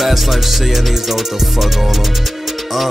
Fast life shit, yeah, niggas know what the fuck on. Uh.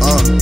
Uh.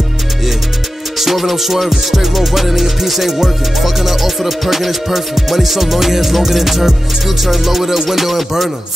Swerving, I'm swerving. Straight road running and your piece ain't working. Fucking up off for the perk and it's perfect. Money so long, yeah, it's longer than turpin. You turn lower the window and burn him.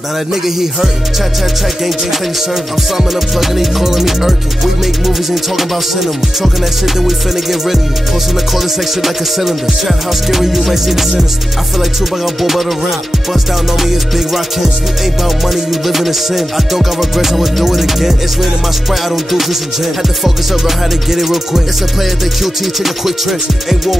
Now that nigga, he hurting. Chat, chat, chat, gang, gang, steady serving. I'm slamming the plug and he calling me Irkin. We make movies, ain't talking about cinema. Talking that shit, then we finna get rid of you. Posting the this shit like a cylinder. Chat, how scary you might see the sinister. I feel like Tupac, I'm bull by the rim. Bust down on me, it's Big Rock You ain't about money, you living in sin. I don't got regrets, I would do it again. It's raining my sprite, I don't do juice and gin. Had to focus up, learn how to get it real quick. It's a play at the QT, take a quick trip. Ain't war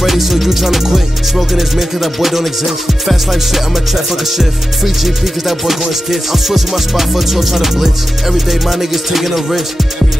ready, so you tryna quit. Smoking this man, cause that boy don't exist. Fast life shit, I'm a trap, fuck a shift. Free GP, cause that boy going skits. I'm switching my spot for a try to blitz. Every day, my niggas taking a risk.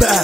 Bow.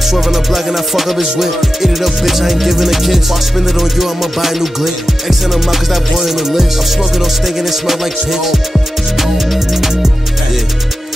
Swerving the block and I fuck up his whip. Eat it up, bitch, I ain't giving a kiss. If I spend it on you, I'ma buy a new glitch. X in the mouth, cause that boy in the list. I'm smoking on stinking, it smell like piss.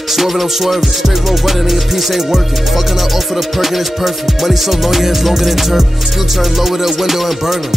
Swerving, I'm swerving. Straight road running and your piece ain't working. Fucking her off for the perk and it's perfect. Money so long, yeah, it's longer than turp. You turn lower the window and burn him.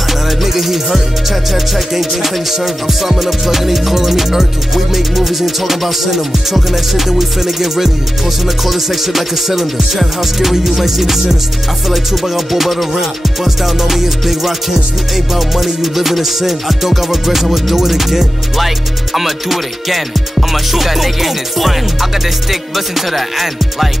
Now that nigga, he hurting. Chat, chat, chat, gang, gang, steady serving. I'm slamming the plug and he calling me Irkin. We make movies, ain't talking about cinema. Talking that shit, then we finna get rid of you. Posting the call, this shit like a cylinder. Chat, how scary you might see the sinister. I feel like Tupac, I'm bull by the rim. Bust down on me, it's Big Rock You ain't about money, you living in a sin. I don't got regrets, I would do it again. Like, I'ma do it again. I'ma shoot that nigga in his I got the stick, listen to the end. Like,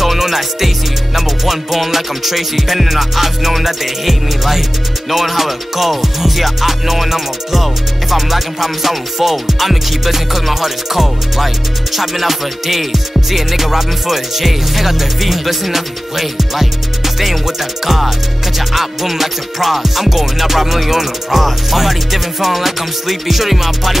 told on that Stacy. Number one born like I'm Tracy. Bending the ops knowing that they hate me. Like, knowing how it goes. See a op knowing I'ma blow. If I'm lacking, promise I won't fold. I'ma keep listening cause my heart is cold. Like, chopping up for days. See a nigga robbing for his J's. Ain't got the V, blessing every way. Like, staying with the gods. Catch a op, boom like surprise. I'm going up, I'm really on the rise. My body different, feeling like I'm sleepy. Shorty, my body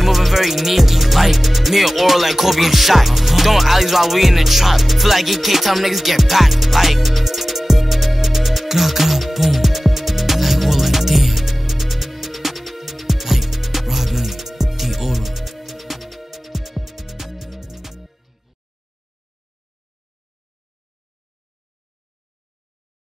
moving very neaky. Like me and Oral, like Kobe and Shaq. Throwing alleys while we in the trap. Feel like EK time niggas get back. Like.